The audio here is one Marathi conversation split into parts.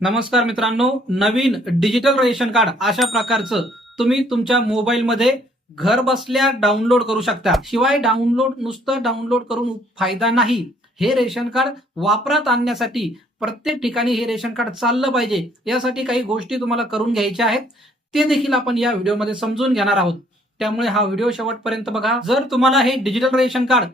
नमस्कार मित्रांनो नवीन डिजिटल रेशन कार्ड अशा प्रकारचं तुम्ही तुमच्या मोबाईलमध्ये घर बसल्या डाउनलोड करू शकता. शिवाय डाउनलोड नुसतं डाउनलोड करून फायदा नाही. हे रेशन कार्ड वापरात आणण्यासाठी प्रत्येक ठिकाणी हे रेशन कार्ड चाललं पाहिजे. यासाठी काही गोष्टी तुम्हाला करून घ्यायच्या आहेत. ते देखील आपण या व्हिडिओमध्ये समजून घेणार आहोत. त्यामुळे हा व्हिडिओ शेवटपर्यंत बघा. जर तुम्हाला हे डिजिटल रेशन कार्ड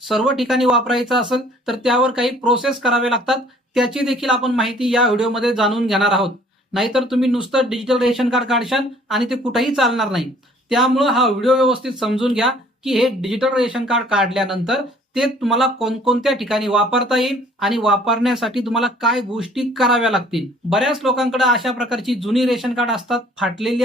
सर्व ठिकाणी वापरायचं असेल तर त्यावर काही प्रोसेस करावे लागतात. त्याची देखील आपण माहिती या व्हिडिओमध्ये जाणून घेणार आहोत. नाहीतर तुम्ही नुसतं डिजिटल रेशन कार्ड काढशाल आणि ते कुठेही चालणार नाही. त्यामुळं हा व्हिडिओ व्यवस्थित समजून घ्या. की हे डिजिटल रेशन कार्ड काढल्यानंतर ते तुम्हाला कोणकोणत्या ठिकाणी वापरता येईल आणि वापरण्यासाठी तुम्हाला काय गोष्टी कराव्या लागतील. बऱ्याच लोकांकडे अशा प्रकारची जुनी रेशन कार्ड असतात फाटलेली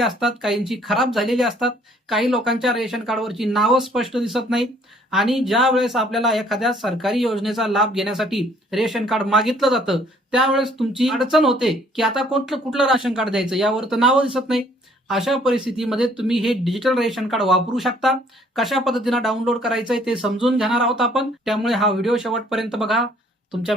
असतात काहींची खराब झालेली असतात. काही लोकांच्या रेशन कार्डवरची नावं स्पष्ट दिसत नाही. आणि ज्या वेळेस आपल्याला एखाद्या सरकारी योजनेचा लाभ घेण्यासाठी रेशन कार्ड मागितलं जातं त्यावेळेस तुमची अडचण होते की आता कुठलं कुठलं राशन कार्ड द्यायचं यावर तर नावं दिसत नाही. अशा परिस्थितीमध्ये तुम्ही हे डिजिटल रेशन कार्ड वापरू शकता. कशा पद्धतीनं डाउनलोड करायचंय ते समजून घेणार आहोत आपण. त्यामुळे हा व्हिडिओ शेवटपर्यंत बघा. तुमच्या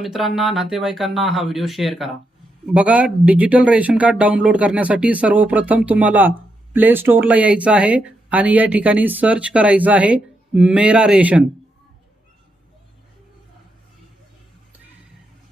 मित्रांना नातेवाईकांना हा व्हिडिओ शेअर करा. बघा डिजिटल रेशन कार्ड डाउनलोड करण्यासाठी सर्वप्रथम तुम्हाला प्ले स्टोअरला यायचं आहे आणि या ठिकाणी सर्च करायचं आहे मेरा रेशन.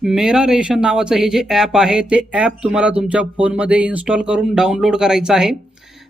मेरा रेशन नावाचं हे जे ॲप आहे ते ॲप तुम्हाला तुमच्या फोनमध्ये इन्स्टॉल करून डाउनलोड करायचं आहे.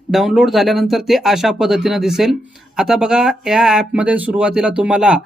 डाउनलोड झाल्यानंतर ते अशा पद्धतीनं दिसेल. आता बघा या ॲपमध्ये सुरुवातीला तुम्हाला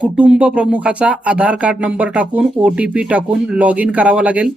कुटुंब प्रमुखाचा आधार कार्ड नंबर टाकून ओ टी पी टाकून लॉग इन करावं लागेल.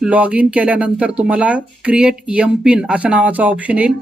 लॉग इन केल्यानंतर तुम्हाला क्रिएट यम पिन अशा नावाचा ऑप्शन येईल.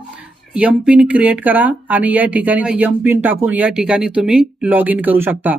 यम पिन क्रिएट करा आणि या ठिकाणी यम पिन टाकून या ठिकाणी तुम्ही लॉग इन करू शकता.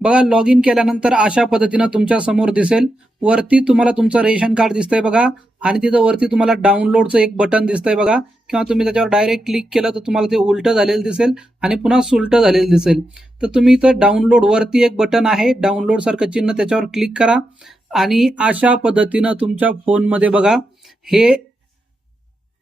बघा लॉग इन केल्यानंतर अशा पद्धतीनं तुमच्यासमोर दिसेल. वरती तुम्हाला तुमचं रेशन कार्ड दिसतंय बघा. आणि तिथं वरती तुम्हाला डाउनलोडचं एक बटन दिसतंय बघा. किंवा तुम्ही त्याच्यावर डायरेक्ट क्लिक केलं तर तुम्हाला ते उलटं झालेलं दिसेल आणि पुन्हा सुलटं झालेलं दिसेल. तर तुम्ही इथं डाउनलोड वरती एक बटन आहे. डाउनलोड सारखं चिन्ह त्याच्यावर क्लिक करा. आणि अशा पद्धतीनं तुमच्या फोनमध्ये बघा हे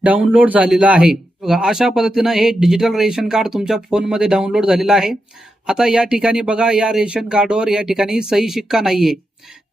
डाउनलोड झालेलं आहे. बघा अशा पद्धतीनं हे डिजिटल रेशन कार्ड तुमच्या फोनमध्ये डाउनलोड झालेलं आहे. आता या ठिकाणी बघा या रेशन कार्डवर या ठिकाणी सही शिक्का नाहीये.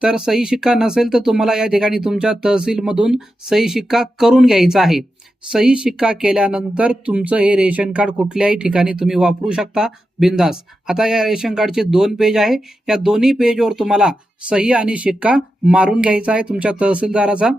तर सही शिक्का नसेल तर तुम्हाला या ठिकाणी तुमच्या तहसीलमधून सही शिक्का करून घ्यायचा आहे. सही शिक्का केल्यानंतर तुमचं हे रेशन कार्ड कुठल्याही ठिकाणी तुम्ही वापरू शकता बिंदास. आता या रेशन कार्डचे दोन पेज आहे. या दोन्ही पेजवर तुम्हाला सही आणि शिक्का मारून घ्यायचा आहे तुमच्या तहसीलदाराचा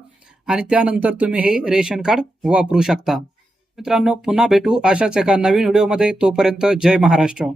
आणि त्यानंतर तुम्ही हे रेशन कार्ड वापरू शकता. मित्रांनो पुन्हा भेटू अशाच एका नवीन व्हिडिओमध्ये. तोपर्यंत जय महाराष्ट्र.